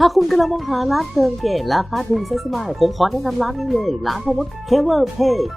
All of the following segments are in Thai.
หากคุณกำลังมองหาร้านเติมเกมราคาถูกใช้สบายผมขอแนะนำร้านนี้เลย ร้านพมดเคเบิลเพย์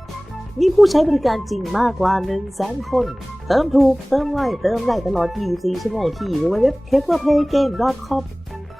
มีผู้ใช้บริการจริงมากกว่า 1 0 0 0 0แสนคน เติมถูก เติมไวเติมได้ตลอด 24 ชั่วโมงที่ www.caberpaygame.com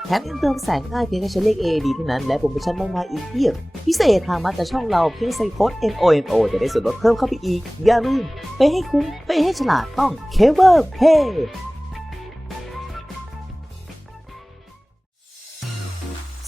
แถมยังเติมแสงง่ายเพียงแค่ใช้เลข AD เท่านั้น และโปรโมชั่นมากมายอีกเพียบ พิเศษทางมาจากช่องเราเพียงใส่โค้ด NONO จะได้ส่วนลดเพิ่มเข้าไปอีก อย่าลืมไปให้คุ้มไปให้ฉลาดต้อง Cable Pay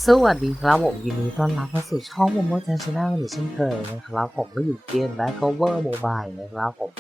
สวัสดีครับผมยินดีต้อนรับเข้าสู่ช่องโมโมจันชาแนลอีกเช่นเคยนะครับผมก็อยู่เกม Back Cover Mobile นะครับผม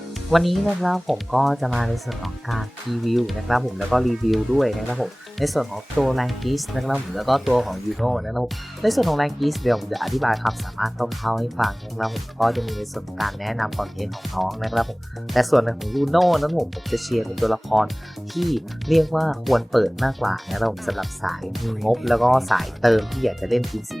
วันนี้นะครับผมก็จะมาในส่วนของการรีวิวนะครับผมแล้วก็รีวิวด้วยนะครับผมในส่วนของตัวแรงกิสนะครับผมแล้วก็ตัวของยูโนนะครับผมในส่วนของแรงกิสเดี๋ยวผมจะอธิบายความสามารถคร่าวๆให้ฟังนะครับผมก็จะมีในส่วนของการแนะนำคอนเทนต์ของน้องนะครับผมแต่ส่วนของยูโน่นั้นผมผมจะเชียร์เป็นตัวละครที่เรียกว่าควรเปิดมากกว่านะครับผมสำหรับสายมีงบแล้วก็สายเติมที่อยากจะเล่นทีมสี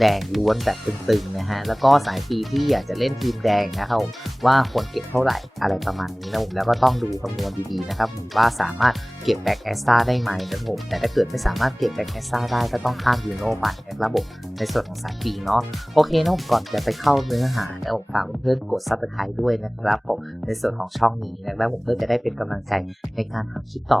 แดงล้วนแบบตึงๆนะฮะแล้วก็สายปีที่อยากจะเล่นทีมแดงนะครับว่าควรเก็บเท่าไหร่อะไรประมาณนี้นะผมแล้วก็ต้องดูคำนวณดีๆนะครับผมว่าสามารถเก็บแบ็กแอสตาได้ไหมนะผมแต่ถ้าเกิดไม่สามารถเก็บแบ็กแอสตาได้ก็ต้องข้ามยูโนไปนะรับผมในส่วนของสายปีเนาะโอเคนะผมก่อนจะไปเข้าเนื้อหานะผมฝากเพื่อนกดซับสไครต์ด้วยนะครับผมในส่วนของช่องนี้นะครับผมเพื่อจะได้เป็นกำลังใจในการทำคลิปต่อ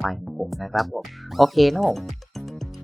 ไปของผมนะครับผมโอเคนะผม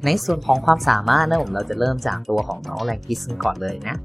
ในส่วนของความสามารถนะผมเราจะเริ่มจากตัวของน้องแรงกิสก่อนเลยนะ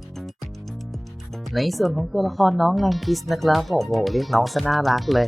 ในส่วนของตัวละครน้องแรงกิสนะครับผมโอ้โหเรียกน้องซะน่ารักเลย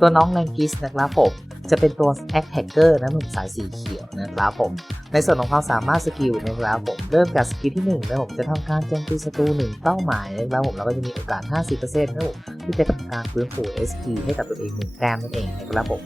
ตัวน้องแรงกิสนะครับผมจะเป็นตัวแอคแท็กเกอร์นะผมสายสีเขียวนะครับผม ในส่วนของความสามารถสกิลนะครับผมเริ่มจากสกิลที่1นึ่นะผมจะทำการโจมตีศัตรูหนึ่งเป้าหมายนะครับผมแล้วก็จะมีโอกาส 50%นะผมที่จะทำการฟื้นฟู SP ให้กับตัวเองหนึ่งแต้มนั่นเองนะครับผม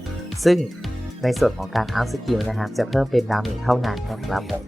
ซึ่ง ในส่วนของการอัพสกิลนะครับจะเพิ่มเป็นดาเมจเท่านั้นนะครับผม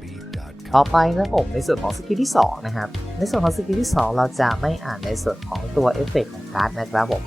ต่อไปนะครับผมในส่วนของสกิลที่2นะครับในส่วนของสกิลที่ 2 เราจะไม่อ่านในส่วนของตัวเอฟเฟกต์ของการ์ดนะครับผม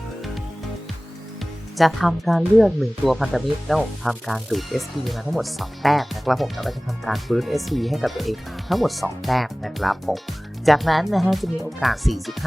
จะทำการเลือก 1 ตัวพันธมิตรแล้วผมทำการดูด SP มาทั้งหมด 2 แต้มนะครับผมแล้วก็จะทำการฟื้น SP ให้กับตัวเองทั้งหมด 2 แต้มนะครับผมจากนั้นนะฮะจะมีโอกาส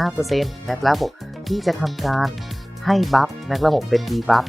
45%นะครับผมที่จะทำการให้บัฟนะครับผมเป็นดีบัฟ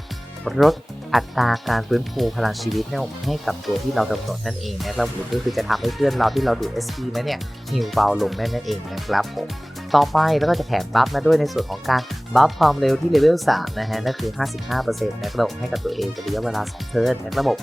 ลด อัตราการฟื้นฟูพลังชีวิตเนี่ยให้กับตัวที่เรากำหนดนั่นเองนะครับผมก็คือจะทำให้เพื่อนเราที่เราดูด SP นั้นเนี่ยฮิวเบาลงนั่นเองนะครับผมต่อไปแล้วก็จะแถมบัฟมาด้วยในส่วนของการบัฟความเร็วที่เลเวล3นะฮะนั่นคือ 55%นะครับผมให้กับตัวเองเป็นระยะเวลา 2 เทิร์นนะครับผม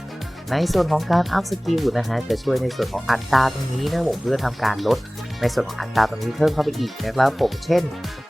ในส่วนของการอัพสกิลนะฮะจะช่วยในส่วนของอัตราตรงนี้นะผมเพื่อทำการลด ในส่วนของอัตราตรงนี้เพิ่มเข้าไปอีกนะครับผมเช่น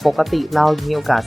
ปกติเรามีโอกาส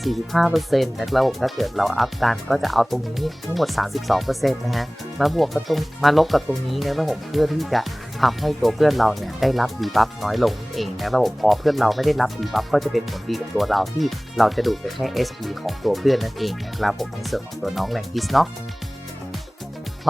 45%นะครับผมถ้าเกิดเราอัพกันก็จะเอาตรงนี้ทั้งหมด 32%นะฮะมาบวกกับตรงมาลบกับตรงนี้นะครับผมเพื่อที่จะทำให้ตัวเพื่อนเราเนี่ยได้รับดีบัฟน้อยลงนั่นเองนะครับผมพอเพื่อนเราไม่ได้รับดีบัฟก็จะเป็นผลดีกับตัวเราที่เราจะดูดไปแค่ SP ของตัวเพื่อนนั่นเองนะครับผมในส่วนของตัวน้องแรงกิสเนาะ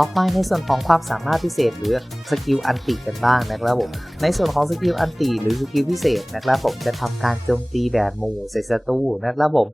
ต่อไปในส่วนของความสามารถพิเศษหรือสกิลอันติกันบ้างนะครับผม ในส่วนของสกิลอันติหรือสกิลพิเศษนะครับผมจะทำการโจมตีแบบหมู่ใส่ศัตรูนะครับผม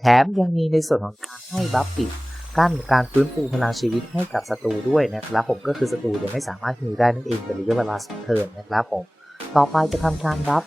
แถมยังมีในส่วนของการให้บัฟปิดกั้นการฟื้นฟูพลังชีวิตให้กับศัตรูด้วยนะครับผมก็คือศัตรูจะไม่สามารถฮิวได้นั่นเองเป็นระยะเวลา2เทิร์นนะครับผม ต่อไปจะทำการรับ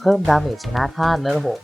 เพิ่มดาเมจชนะท่านนะครับผม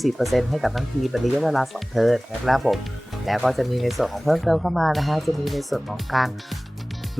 20%ให้กับทั้งทีเป็นระยะเวลา2เทิร์นนะครับผม แล้วก็จะมีในส่วนของเพิ่มเติมเข้ามานะฮะจะมีในส่วนของการ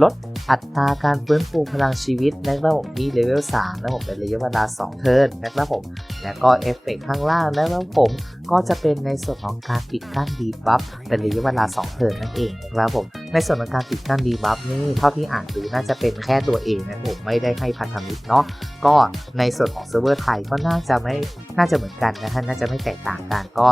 ลดอัตราการฟื้นฟูพลังชีวิตนะครับผมที่เลเวล3นะผมเป็นระยะเวลา 2 เทิร์นนะครับผม แล้วก็เอฟเฟกต์ข้างล่างนะครับผมก็จะเป็นในส่วนของการปิดกั้นดีบัฟเป็นระยะเวลา 2 เทิร์นนั่นเองนะครับผมในส่วนของการปิดกั้นดีบัฟนี่เท่าที่อ่านดูน่าจะเป็นแค่ตัวเองนะผมไม่ได้ให้พันธมิตรเนาะก็ในส่วนของเซิร์ฟเวอร์ไทยก็น่าจะไม่น่าจะเหมือนกันนะฮะน่าจะไม่แตกต่างกันก็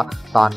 ตอน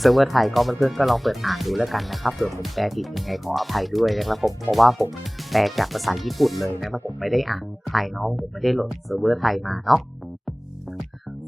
เซิร์ฟเวอร์ไทยก็เพื่อนๆก็ลองเปิดอ่านดูแล้วกันนะครับเผื่อผมแปลผิดยังไงขออภัยด้วยนะครับผมเพราะว่าผมแปลจากภาษาญี่ปุ่นเลยนะครับผมไม่ได้อ่านไทยเนาะผมไม่ได้โหลดเซิร์ฟเวอร์ไทยมาเนาะ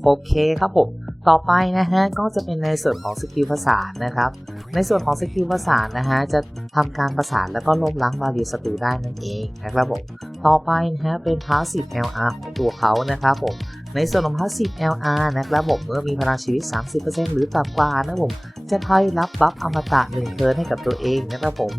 โอเคครับผมต่อไปนะฮะก็จะเป็นในส่วนของสกิลภาษานะครับ ในส่วนของสกิลภาษานะฮะจะทำการประสานแล้วก็ลบล้างบาเรีศัตรูได้นั่นเองนะครับผมต่อไปนะฮะเป็นพาสซีฟ LR ของตัวเขานะครับผม ในส่วนของ Passive LR นะครับผมเมื่อมีพลังชีวิต 30%หรือต่ำกว่านะผมจะทอยรับบัฟอมตะ1เทิร์นให้กับตัวเองนะครับผม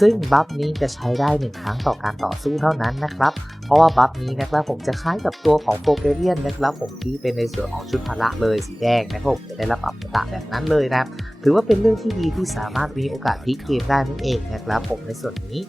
ซึ่งบัฟนี้จะใช้ได้ 1 ครั้งต่อการต่อสู้เท่านั้นนะครับ เพราะว่าบัฟนี้นะครับผมจะคล้ายกับตัวของโฟเกเรียนนะครับผมที่เป็นในส่วนของชุดพละเลยสีแดงนะครับผมจะได้รับอมตะแบบนั้นเลยนะครับถือว่าเป็นเรื่องที่ดีที่สามารถมีโอกาสพลิกเกมได้นั่นเองนะครับผมในส่วนนี้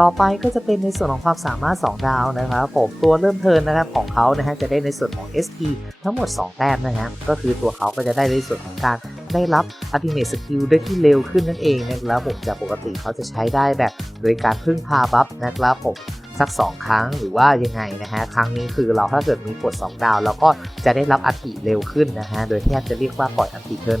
ต่อไปก็จะเป็นในส่วนของความสามารถ 2 ดาวนะครับผมตัวเริ่มเทินนะครับของเขานะฮะจะได้ในส่วนของ SP ทั้งหมด 2 แต้มนะครับก็คือตัวเขาก็จะได้ในส่วนของการได้รับ Ultimate Skill ได้ที่เร็วขึ้นนั่นเองนะครับผมจากปกติเขาจะใช้ได้แบบโดยการพึ่งพาบัฟนะครับผมสัก 2 ครั้งหรือว่ายังไงนะฮะ ครั้งนี้คือเราถ้าเกิดมีกด 2 ดาว เราก็จะได้รับอัติเร็วขึ้นนะฮะ โดยแทบจะเรียกว่าปล่อยอัติเทิร์น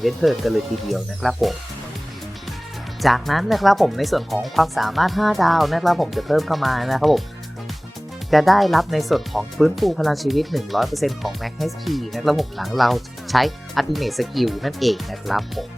เว้นเทิร์นกันเลยทีเดียวนะครับผม จากนั้นนะครับผมในส่วนของความสามารถ 5 ดาวนะครับผมจะเพิ่มเข้ามานะครับผมจะได้รับในส่วนของฟื้นฟูพลังชีวิต 100%ของ Max HP นะครับผมหลังเราใช้ Ultimate Skill นั่นเองนะครับผม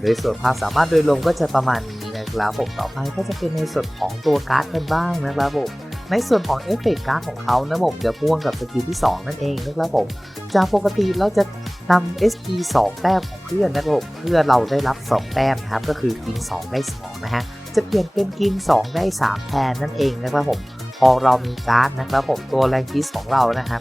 โดยส่วนความสามารถโดยรวมก็จะประมาณนี้นะครับผมต่อไปก็จะเป็นในส่วนของตัวการ์ดกันบ้างนะครับผมในส่วนของเอฟเฟกต์การ์ดของเขานะผมจะพ่วงกับสกิลที่ 2 นั่นเองนะครับผมจากปกติเราจะ นำ SP 2 แต้มของเพื่อนนะครับเพื่อเราได้รับ 2 แต้มนะครับก็คือกิน 2 ได้ 2 นะฮะจะเปลี่ยนเป็นกิน 2 ได้ 3 แทนนั่นเองนะครับผมพอเรามีการ์ดนะครับผมตัวแรงกิสของเรานะครับ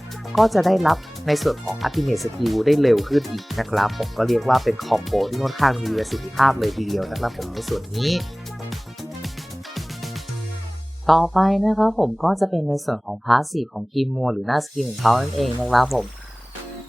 ก็จะได้รับในส่วนของ Ultimate Skill ได้เร็วขึ้นอีกนะครับ ผมก็เรียกว่าเป็นคอมโบที่ค่อนข้างมีประสิทธิภาพเลยทีเดียวนะครับผมในส่วนนี้ ต่อไปนะครับผมก็จะเป็นในส่วนของพาสซีฟของคีมัวหรือหน้าสกิลของเขานั่นเองนะครับผม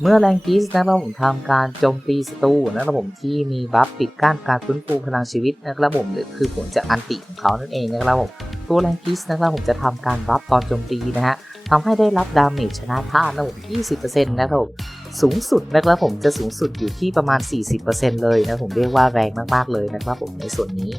เมื่อแรงกิสนะครับผมทำการโจมตีศัตรูนะครับผมที่มีบัฟปิดกั้นการฟื้นฟูพลังชีวิตนะครับผมหรือคือผลจากอันติของเขานั่นเองนะครับผมตัวแรงกิสนะครับผมจะทำการบัฟตอนโจมตีนะฮะทำให้ได้รับดาเมจชนะท่านะครับผม 20%นะครับผมสูงสุดนะครับผมจะสูงสุดอยู่ที่ประมาณ 40%เลยนะผมเรียกว่าแรงมากๆเลยนะครับผมในส่วนนี้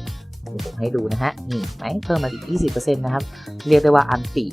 ผมให้ดูนะฮะนี่ไหมเพิ่มมาอีก 20%นะครับ เรียกได้ว่าอันติ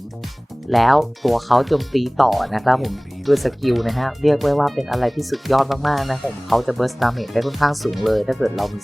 แล้วตัวเขาโจมตีต่อนะครับผม ด้วยสกิลนะฮะ เรียกได้ว่าเป็นอะไรที่สุดยอดมากๆนะผมเขาจะเบิร์สดาเมจได้ค่อนข้างสูงเลย ถ้าเกิดเรามี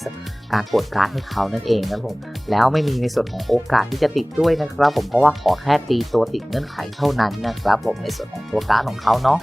การกดการ์ดให้เขานั่นเองนะผม แล้วไม่มีในส่วนของโอกาสที่จะติดด้วยนะครับ ผมเพราะว่าขอแค่ตีตัวติดเงื่อนไขเท่านั้นนะครับผมในส่วนของตัวการ์ดของเขาเนาะ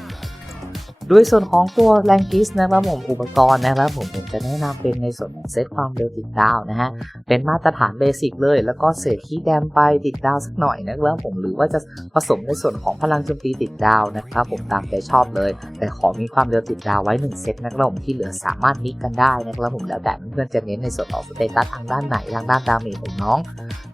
โดยส่วนของตัวแรงกิสนะครับผมอุปกรณ์นะครับผมผมจะแนะนำเป็นในส่วนของเซตความเร็วติดดาวนะฮะเป็นมาตรฐานเบสิกเลย แล้วก็เศษขี้แดมไปติดดาวสักหน่อยนะครับผมหรือว่าจะผสมในส่วนของพลังโจมตีติดดาวนะครับผมตามใจชอบเลย แต่ขอมีความเร็วติดดาวไว้ 1 เซตนะครับผมที่เหลือสามารถมิกกันได้นะครับผมแล้วแต่เพื่อนๆจะเน้นในส่วนของสเตตัสทางด้านไหนทางด้านดาเมจของน้อง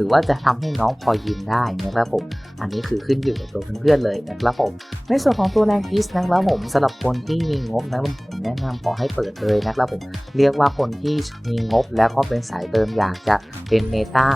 หรือว่าจะทำให้น้องพอยินได้นะครับผม อันนี้คือขึ้นอยู่กับตัวเพื่อนๆเลยนะครับผม ในส่วนของตัวแรงกิสนะครับผมสำหรับคนที่มีงบนะครับผมแนะนำขอให้เปิดเลยนะครับผม เรียกว่าคนที่มีงบแล้วก็เป็นสายเติมอยากจะเป็นเมตา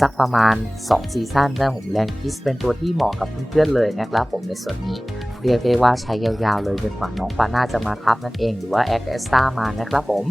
สักประมาณ 2 ซีซั่นนะผมแรงกิสเป็นตัวที่เหมาะกับเพื่อนๆเลยนะครับผมในส่วนนี้ เรียกได้ว่าใช้ยาวๆเลยจนกว่าน้องปาน่าจะมาทับนั่นเอง หรือว่าแอคเอสตามานะครับผม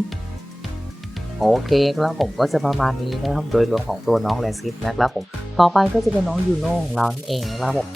โอเคครับผมก็จะประมาณนี้นะครับโดยรวมของตัวน้องแลนสกิปนะครับผมต่อไปก็จะเป็นน้องยูโน่ของเรานั่นเองนะครับผม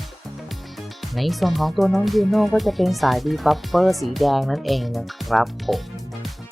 ในส่วนของตัวน้องยูโน่ก็จะเป็นสายดีบัฟเฟอร์สีแดงนั่นเองนะครับผม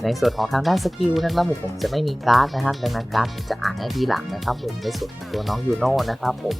ในส่วนของทางด้านสกิลนะครับผมผมจะไม่มีการ์ดนะครับ ดังนั้นการ์ดจะอ่านให้ทีหลังนะครับผมในส่วนของตัวน้องยูโน่นะครับผม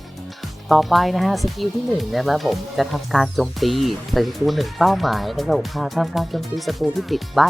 ต่อไปนะฮะสกิลที่1นงนะครับผมจะทำการโจมตีใส่ศัตรูหนึ่งเป้าหมายนะครับผมหากทำการโจมตีศัตรูที่ติดใบ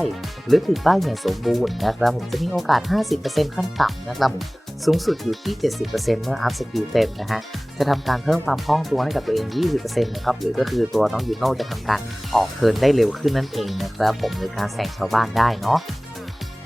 หรือติดใบอย่างสมบูรณ์นะครับผมจะมีโอกาส 50%ขั้นต่ำนะครับผมสูงสุดอยู่ที่ 70%เมื่ออัพสกิลเต็มนะฮะจะทำการเพิ่มความคล่องตัวให้กับตัวเอง 20%นะครับหรือก็คือตัวน้องยูโน่จะทำการออกเทิร์นได้เร็วขึ้นนั่นเองนะครับผมในการแซงชาวบ้านได้เนาะ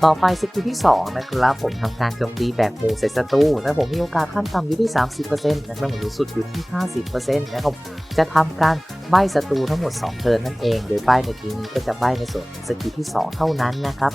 ต่อไปสกิลที่ 2 นะครับผมทำการโจมตีแบบหมู่ใส่ศัตรูนะผมมีโอกาสขั้นต่ำอยู่ที่ 30%นะครับผมสูงสุดอยู่ที่ 50%นะครับจะทำการใบศัตรูทั้งหมด 2 เทิร์นนั่นเอง โดยใบในทีนี้ก็จะใบในส่วนสกิลที่ 2 เท่านั้นนะครับ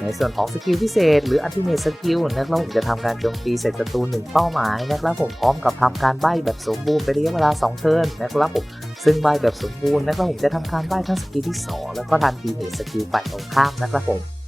ในส่วนของสกิลพิเศษหรืออัลติเม e สกิลนะครับผมจะทำการโจมตีใส่ศัตรูหนึ่งเป้าหมายนะครับผมพร้อมกับทำการใบแบบสมบูรณ์เป็นระยะเวลา 2 เทิร์นนะครับผมซึ่งใบแบบสมบูรณ์นะครับผมจะทำการใบทั้งสกิลที่ 2 แล้วก็ทันทีเมสกิลฝ่ายตรงข้ามนะครับผม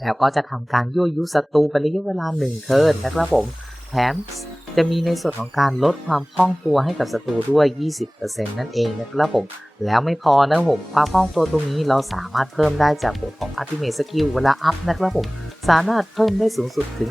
แล้วก็จะทำการยั่วยุศัตรูเป็นระยะเวลา1เทิร์นนะครับผม แถมจะมีในส่วนของการลดความคล่องตัวให้กับศัตรูด้วย 20%นั่นเองนะครับผม แล้วไม่พอนะผม ความคล่องตัวตรงนี้เราสามารถเพิ่มได้จากบทของ Ultimate Skill เวลาอัพนะครับผม สามารถเพิ่มได้สูงสุดถึง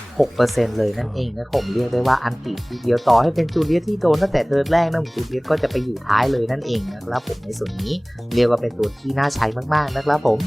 36%เลยนั่นเองนะผมเรียกได้ว่าอันติทีเดียวต่อให้เป็นจูเลียที่โดนตั้งแต่เทิร์นแรกนะผมจูเลียก็จะไปอยู่ท้ายเลยนั่นเองนะครับผมในส่วนนี้เรียกว่าเป็นตัวที่น่าใช้มากๆนะครับผม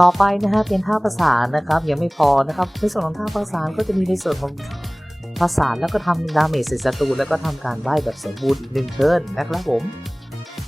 ต่อไปนะฮะเป็นท่าประสานนะครับยังไม่พอนะครับในส่วนของท่าประสานก็จะมีในส่วนของประสานแล้วก็ทำดาเมจใส่ศัตรูแล้วก็ทำการไล่แบบสมบูรณ์อีกหนึ่งเทิร์นนะครับผม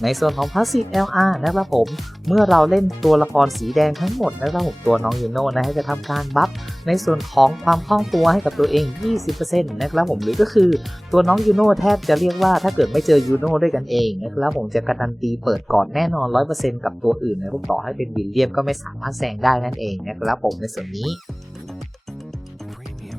ในส่วนของพาสซีฟ LR นะครับผม เมื่อเราเล่นตัวละครสีแดงทั้งหมดนะครับผมตัวน้องยูโน่นะฮะจะทำการบัฟ ในส่วนของความคล่องตัวให้กับตัวเอง 20%นะครับผมหรือก็คือตัวน้องยูโน่แทบจะเรียกว่าถ้าเกิดไม่เจอยูโน่ด้วยกันเองนะครับผมจะการันตีเปิดก่อนแน่นอน 100%กับตัวอื่นนะผมต่อให้เป็นวิลเลียมก็ไม่สามารถแซงได้นั่นเองนะครับผมในส่วนนี้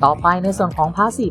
ต่อไปในส่วนของพาสิ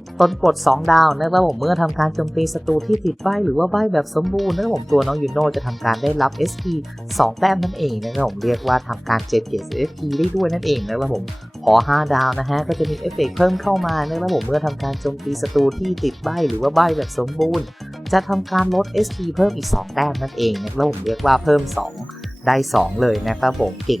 ตนกด 2 ดาวนะครับผมเมื่อทำการโจมตีศัตรูที่ติดใบหรือว่าใบแบบสมบูรณ์นะครับผมตัวน้องยูโน่จะทำการได้รับ SP 2 แต้มนั่นเองนะครับผมเรียกว่าทำการเจนเกต SP ได้ด้วยนั่นเองนะครับผมขอ5 ดาวนะฮะก็จะมีเอฟเฟกต์เพิ่มเข้ามานะครับผมเมื่อทำการโจมตีศัตรูที่ติดใบหรือว่าใบแบบสมบูรณ์ จะทำการลด SP เพิ่มอีก 2 แต้มนั่นเองนะครับผมเรียกว่าเพิ่ม 2 ได้ 2 เลยนะครับผมเก่ง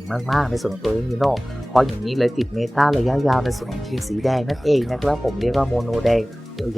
มาก ๆ ในส่วนของตัวยูโน่เพราะอย่างนี้เลยติดเมตาระยะยาวในส่วนของทีมสีแดงนั่นเองนะครับผมเรียกว่าโมโนแดง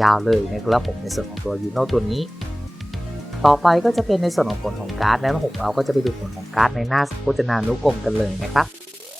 ยาวๆเลยนะครับผมในส่วนของตัวยูโนตัวนี้ ต่อไปก็จะเป็นในส่วนของผลของการ์ดนะครับผมเราก็จะไปดูผลของการ์ดในหน้าโฆษณานุกรมกันเลยนะครับ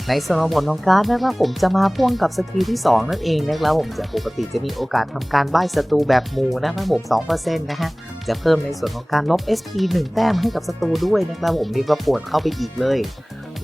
ในส่วนของผลของการ์ดนะครับผมจะมาพ่วงกับสกิลที่ 2 นั่นเองนะครับผมจะปกติจะมีโอกาสทำการใบ้ศัตรูแบบหมูนะครับผม2%นะฮะจะเพิ่มในส่วนของการลบ SP 1 แต้มให้กับศัตรูด้วยนะครับผมเรียกว่าปวดเข้าไปอีกเลย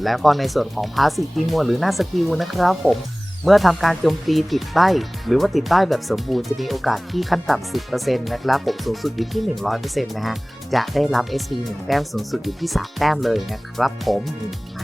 แล้วก็ในส่วนของพาสซีฟทีมัวหรือหน้าสกิลนะครับผมเมื่อทำการโจมตีติดใต้หรือว่าติดใต้แบบสมบูรณ์จะมีโอกาสที่ขั้นต่ำ10%นะครับผมสูงสุดอยู่ที่ 100%นะฮะจะได้รับ SP 1 แต้มสูงสุดอยู่ที่ 3 แต้มเลยนะครับผมเห็นไหม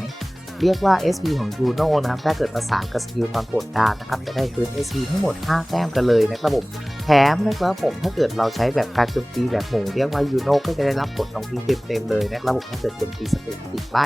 เรียกว่า SP ของยูโน่นะครับถ้าเกิดประสานกับสกิลตอนปลดดาวนะครับจะได้คืน SP ทั้งหมด 5 แต้มกันเลยนะครับผมแถมนะครับผมถ้าเกิดเราใช้แบบการโจมตีแบบหมู่เรียกว่ายูโน่ก็จะได้รับผลตรงทีเต็มๆเลยนะครับผมถ้าเกิดโจมตีสเปนติดใบ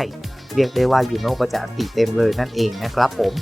เรียกได้ว่ายูโน่ก็จะอันติเต็มเลยนั่นเองนะครับผม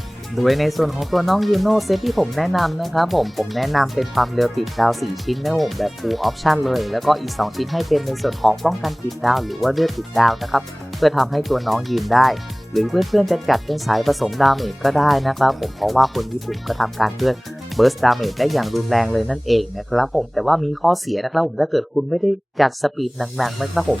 โดยในส่วนของตัวน้องยูโนเซตที่ผมแนะนำนะครับผมผมแนะนำเป็นความเร็วติดดาว 4 ชิ้นนะผมแบบ full option เลย แล้วก็อีก 2 ชิ้นให้เป็นในส่วนของป้องกันติดดาว หรือว่าเลือดติดดาวนะครับ เพื่อทำให้ตัวน้องยืนได้ หรือเพื่อนๆจะจัดเป็นสายผสมดาเมจก็ได้นะครับ ผมเพราะว่าคนญี่ปุ่นก็ทำการเลือดเบิร์สดาเมจได้อย่างรุนแรงเลยนั่นเองนะครับผมแต่ว่ามีข้อเสียนะครับผมถ้าเกิดคุณไม่ได้จัดสปีดหนักๆนะครับผม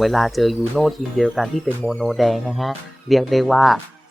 เวลาเจอยูโน่ทีมเดียวกันที่เป็นโมโนแดงนะฮะเรียกได้ว่า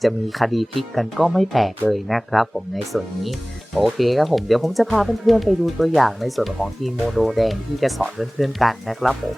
จะมีคดีพลิกกันก็ไม่แปลกเลยนะครับ ผมในส่วนนี้โอเคครับผมเดี๋ยวผมจะพาเพื่อนๆไปดูตัวอย่างในส่วนของทีมโมโดแดงที่จะสอนเพื่อนๆกันนะครับผม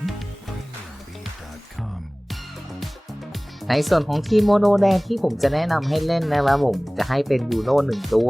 ในส่วนของทีมโมโนแดงที่ผมจะแนะนำให้เล่นนะครับผมจะให้เป็นยูโน่หนึ่งตัว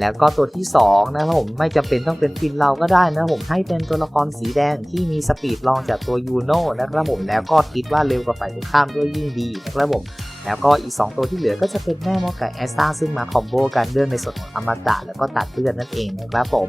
แล้วก็ตัวที่ 2 นะครับผมไม่จำเป็นต้องเป็นฟินเราก็ได้นะผมให้เป็นตัวละครสีแดงที่มีสปีดรองจากตัวยูโน่นะครับผมแล้วก็คิดว่าเร็วกว่าฝ่ายตรงข้ามด้วยยิ่งดีนะครับผมแล้วก็อีก 2 ตัวที่เหลือก็จะเป็นแม่มดกับแอสตาซึ่งมาคอมโบกันเรื่องในส่วนของอมตะแล้วก็ตัดเลือดนั่นเองนะครับผม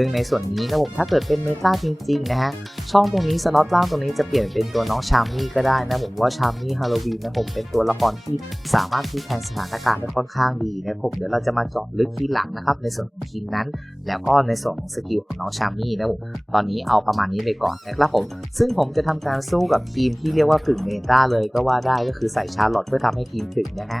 ซึ่งในส่วนนี้นะผมถ้าเกิดเป็นเมตาจริงๆนะฮะช่องตรงนี้สล็อตล่างตรงนี้จะเปลี่ยนเป็นตัวน้องชามี่ก็ได้นะผมว่าชามี่ฮาโลวีนนะผมเป็นตัวละครที่สามารถพลิกแพลงสถานการณ์ได้ค่อนข้างดีนะผมเดี๋ยวเราจะมาเจาะลึกทีหลังนะครับในส่วนของทีมนั้น แล้วก็ในส่วนของสกิลของน้องชามี่นะผมตอนนี้เอาประมาณนี้ไปก่อนนะครับผมซึ่งผมจะทำการสู้กับทีมที่เรียกว่าถึงเมตาเลยก็ว่าได้ก็คือใส่ชาร์ลอตเพื่อทำให้ทีมถึงนะฮะ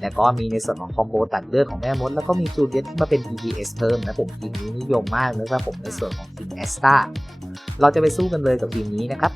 แล้วก็มีในส่วนของคอมโบตัดเลือดของแม่มดแล้วก็มีจูเลียนที่มาเป็น DPS เพิ่มนะผมทีมนี้นิยมมากนะครับผมในส่วนของทีมแอสตาเราจะไปสู้กันเลยกับทีมนี้นะครับ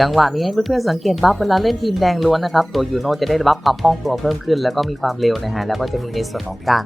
จังหวะนี้ให้เพื่อนๆสังเกตบัฟเวลาเล่นทีมแดงล้วนนะครับ ตัวยูโนจะได้บัฟความคล่องตัวเพิ่มขึ้น แล้วก็มีความเร็วนะฮะ แล้วก็จะมีในส่วนของการ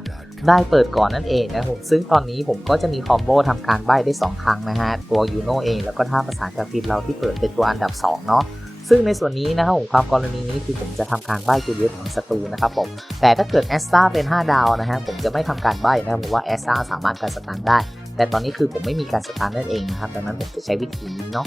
ได้เปิดก่อนนั่นเองนะผมซึ่งตอนนี้ผมก็จะมีคอมโบทำการใบ้ได้ 2 ครั้งนะฮะ ตัวยูโนเอง แล้วก็ท่าประสานจากฟินเราที่เปิดเป็นตัวอันดับ 2 เนาะ ซึ่งในส่วนนี้นะครับผมความกรณีนี้คือผมจะทำการใบ้จูเลียสของศัตรูนะครับผมแต่ถ้าเกิดแอสตาเป็น 5 ดาวนะฮะผมจะไม่ทำการใบ้นะครับผมว่าแอสตาสามารถการสตาร์ได้ แต่ตอนนี้คือผมไม่มีการสตาร์นั่นเองนะครับดังนั้นผมจะใช้วิธีนี้เนาะ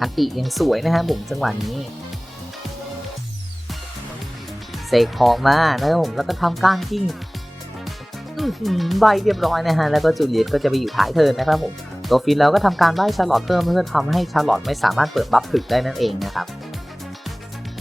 ฮันติยังสวยนะฮะผมจังหวะนี้เสกของมานะครับผมแล้วก็ทำก้านกิ้งใบเรียบร้อยนะฮะแล้วก็จูเลียตก็จะไปอยู่ท้ายเทินนะครับผม ตัวฟินเราก็ทำการใบชาร์ลอตเพิ่มเพื่อทำให้ชาร์ลอตไม่สามารถเปิดบัฟถึกได้นั่นเองนะครับ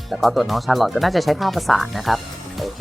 แล้วก็ตัวน้องชาร์ลอตก็น่าจะใช้ท่าประสานนะครับ โอเค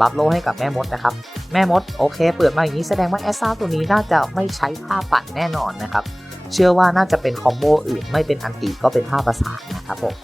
บัฟโลให้กับแม่มดนะครับ แม่มดโอเค เปิดมาอย่างนี้แสดงว่าแอสซาตัวนี้น่าจะไม่ใช้ท่าปั่นแน่นอนนะครับ เชื่อว่าน่าจะเป็นคอมโบอื่นไม่เป็นอันติก็เป็นท่าประสานนะครับผม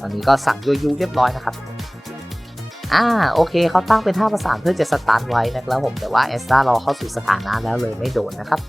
ตอนนี้ก็สั่งยูยูเรียบร้อยนะครับ อ่าโอเคเขาตั้งเป็นท่าประสานเพื่อจะสตาร์ทไว้นะครับผมแต่ว่าแอสตาเราเข้าสู่สถานะแล้วเลยไม่โดนนะครับ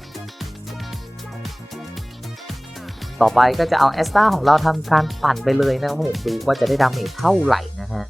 ต่อไปก็จะเอาแอสตาของเราทำการปั่นไปเลยนะครับผมดูว่าจะได้ดาเมจเท่าไหร่นะฮะ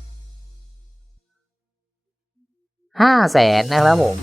ห้าแสนนะครับผม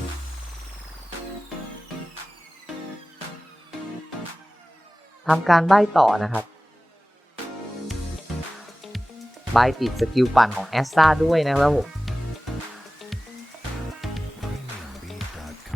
ทำการใบ้ต่อนะครับ ใบติดสกิลปั่นของแอสตาด้วยนะครับผม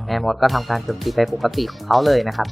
แอร์มดก็ทำการโจมตีไปปกติของเขาเลยนะครับ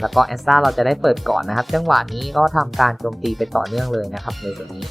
แล้วก็แอสตาเราจะได้เปิดก่อนนะครับ จังหวะนี้ก็ทำการโจมตีไปต่อเนื่องเลยนะครับในส่วนนี้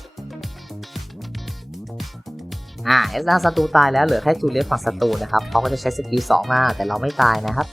อ่าแอสตาศัตรูตายแล้วเหลือแค่จูเลียฝั่งศัตรูนะครับเขาก็จะใช้สกิล2มาแต่เราไม่ตายนะครับ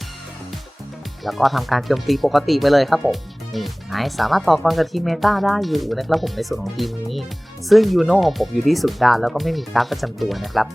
แล้วก็ทำการโจมตีปกติไปเลยครับผม นี่ไอสามารถต่อกรกับทีมเมตาได้อยู่นะครับผมในส่วนของทีมนี้ ซึ่งยูโน่ของผมอยู่ที่สุดดานแล้วก็ไม่มีการประจำตัวนะครับ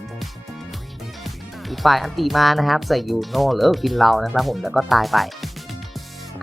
อีกฝ่ายอันตีมานะครับใส่ยูโน่หรือฟินเรานะครับผมแล้วก็ตายไป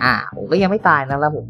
อ่าผมก็ยังไม่ตายนะครับผม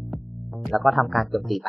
แล้วก็ทำการโจมตีไป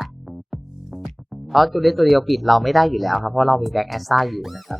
เพราะจูเลียตัวเดียวปิดเราไม่ได้อยู่แล้วครับเพราะเรามีแบ็กแอสซ่าอยู่นะครับ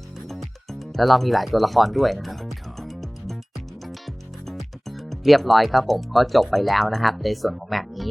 แล้วเรามีหลายตัวละครด้วยนะครับ เรียบร้อยครับผมก็จบไปแล้วนะครับในส่วนของแมปนี้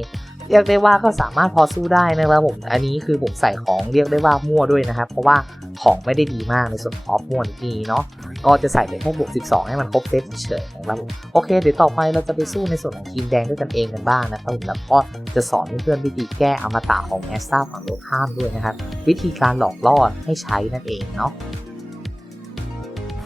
เรียกได้ว่าก็สามารถพอสู้ได้นะครับผมอันนี้คือผมใส่ของเรียกได้ว่ามั่วด้วยนะครับ เพราะว่าของไม่ได้ดีมากในส่วนของอฟมั่วนี้เนาะก็จะใส่ไปแค่บวก 12 ให้มันครบเซตเฉยนะครับผมโอเคเดี๋ยวต่อไปเราจะไปสู้ในส่วนของทีมแดงด้วยกันเองกันบ้างนะครับผมแล้วก็จะสอนเพื่อนๆวิธีแก้อมตะของแอสซ่าฝั่งตรงข้ามด้วยนะครับวิธีการหลอกล่อให้ใช้นั่นเองเนาะ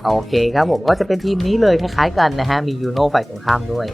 โอเคครับผมก็จะเป็นทีมนี้เลยคล้ายๆกันนะฮะ มียูโน่ฝ่ายตรงข้ามด้วย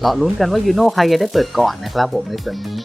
เราลุ้นกันว่ายูโน่ใครจะได้เปิดก่อนนะครับผมในส่วนนี้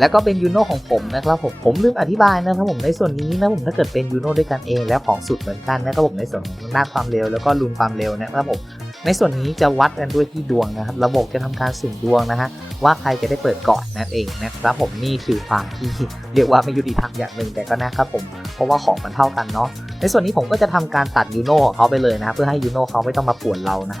แล้วก็เป็นยูโน่ของผมนะครับผมผมลืมอธิบายนะครับผมในส่วนนี้นะผมถ้าเกิดเป็นยูโน่ด้วยกันเองแล้วของสุดเหมือนกันนะครับผมในส่วนของหน้าความเร็วแล้วก็ลุนความเร็วนะครับผม ในส่วนนี้จะวัดกันด้วยที่ดวงนะครับ ระบบจะทำการสุ่มดวงนะฮะว่าใครจะได้เปิดก่อนนั่นเองนะครับผมนี่คือความที่เรียกว่าไม่ยุติธรรมอย่างหนึ่งแต่ก็นะครับผมเพราะว่าของมันเท่ากันเนาะในส่วนนี้ผมก็จะทำการตัดยูโน่ของเขาไปเลยนะครับเพื่อให้ยูโน่เขาไม่ต้องมาป่วนเรานะค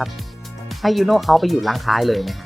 รับให้ยูโน่เขาไปอยู่ล้างท้ายเลยนะฮะ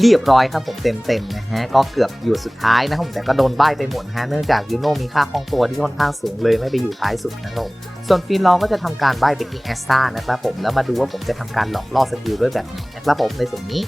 เรียบร้อยครับผมเต็มๆนะฮะก็เกือบอยู่สุดท้ายนะครับแต่ก็โดนใบไปหมดฮะเนื่องจากยูโน่มีค่าคล่องตัวที่ค่อนข้างสูงเลยไม่ไปอยู่ท้ายสุดนะครับผมส่วนฟินเราก็จะทำการใบไปที่แอสตานะครับผมแล้วมาดูว่าผมจะทำการหลอกล่อสกิลด้วยแบบไหนนะครับผมในส่วนนี้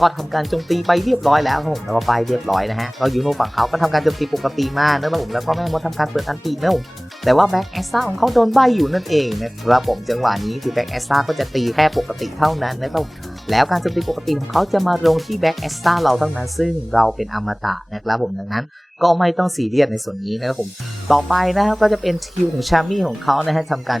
ก็ทำการโจมตีไปเรียบร้อยแล้วครับผมแล้วก็ไปเรียบร้อยนะฮะก็ยูโน่ฝั่งเขาก็ทำการโจมตีปกติมากนะครับผมแล้วก็แม่มดทำการเปิดอันตีนะครับผมแต่ว่าแบ็กแอสซ่าของเขาโดนใบอยู่นั่นเองนะครับผมจังหวะนี้คือแบ็กแอสซ่าก็จะตีแค่ปกติเท่านั้นนะครับ แล้วการโจมตีปกติของเขาจะมาลงที่แบ็กแอสซาเราเท่านั้น ซึ่งเราเป็นอมตะนะครับผมดังนั้นก็ไม่ต้องสีเรียสในส่วนนี้นะครับผม ต่อไปนะครับก็จะเป็นสกิลของชามี่ของเขานะฮะทำการ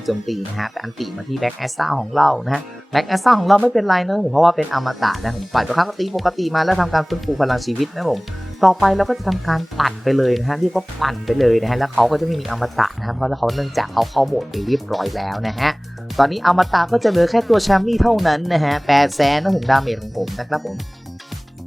โจมตีนะฮะแต่อันติมาที่แบ็กแอสซาของเรานะฮะแบ็กแอสซาของเราไม่เป็นไรนะผมเพราะว่าเป็นอมตะนะผมฝ่ายตัวข้างก็ตีปกติมาแล้วทำการฟื้นฟูพลังชีวิตนะครับผม ต่อไปเราก็จะทำการปั่นไปเลยนะฮะเรียกว่าปั่นไปเลยนะฮะแล้วเขาก็จะไม่มีอมตะนะครับเพราะเขาเนื่องจากเขาเข้าโหมดไปเรียบร้อยแล้วนะฮะตอนนี้อมตะก็จะเหลือแค่ตัวแชมมี่เท่านั้นนะฮะแปดแสนนะผมดาเมจของผมนะครับผม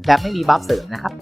แบบไม่มีบัฟเสริมนะครับ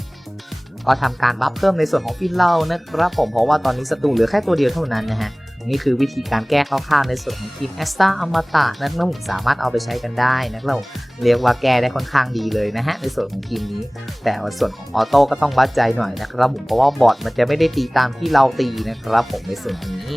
ก็ทำการบัฟเพิ่มในส่วนของฟินเล่านะครับผมเพราะว่าตอนนี้ศัตรูเหลือแค่ตัวเดียวเท่านั้นนะฮะ นี่คือวิธีการแก้คร่าวๆในส่วนของทีมแอสตาอมตะนะครับผมสามารถเอาไปใช้กันได้นะครับผมเรียกว่าแก้ได้ค่อนข้างดีเลยนะฮะในส่วนของทีมนี้ แต่ว่าส่วนของออโต้ก็ต้องวัดใจหน่อยนะครับผมเพราะว่าบอทมันจะไม่ได้ตีตามที่เราตีนะครับผมในส่วนนี้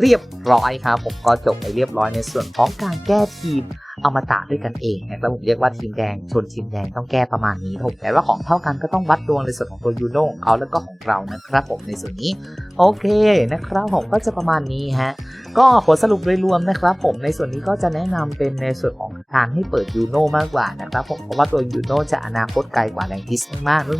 เรียบร้อยครับผมก็จบไปเรียบร้อยในส่วนของการแก้ทีม อามาตะด้วยกันเองนะครับผมเรียกว่าทีมแดงชนทีมแดงต้องแก้ประมาณนี้ผมแต่ว่าของเท่ากันก็ต้องวัดดวงในส่วนของตัวยูโน่ของเขาแล้วก็ของเรานะครับผมในส่วนนี้โอเคนะครับผมก็จะประมาณนี้ฮะก็ผลสรุปโดยรวมนะครับผมในส่วนนี้ก็จะแนะนำเป็นในส่วนของการให้เปิดยูโน่มากกว่านะครับผมเพราะว่าตัวยูโน่จะอนาคตไกลกว่าแรงทิสมากๆนะ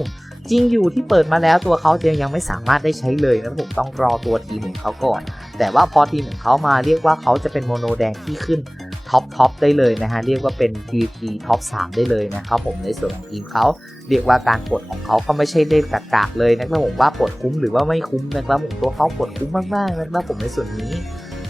ผม จริงอยู่ที่เปิดมาแล้วตัวเขายังยังไม่สามารถได้ใช้เลยนะผมต้องรอตัวทีมของเขาก่อน แต่ว่าพอทีมของเขามาเรียกว่าเขาจะเป็นโมโนแดงที่ขึ้นท็อปท็อปได้เลยนะฮะเรียกว่าเป็น PVP ท็อป3ได้เลยนะครับผมในส่วนของทีมเขาเรียกว่าการปลดของเขาก็ไม่ใช่ได้กากๆเลยนะครับผมว่าปลดคุ้มหรือว่าไม่คุ้มนะครับผมตัวเขาปลดคุ้มมากๆนะครับผมในส่วนนี้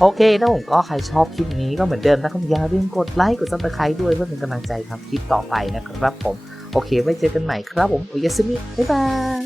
โอเคนะผมก็ใครชอบคลิปนี้ก็เหมือนเดิมนะครับอย่าลืมกดไลค์กดซับสไครต์ด้วยเพื่อเป็นกำลังใจทำคลิปต่อไปนะครับผม โอเค ไว้เจอกันใหม่ครับผม โอยาซึมิบ๊ายบาย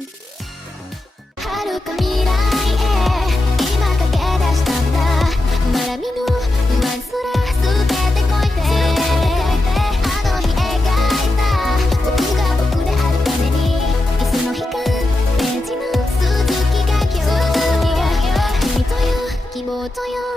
とよ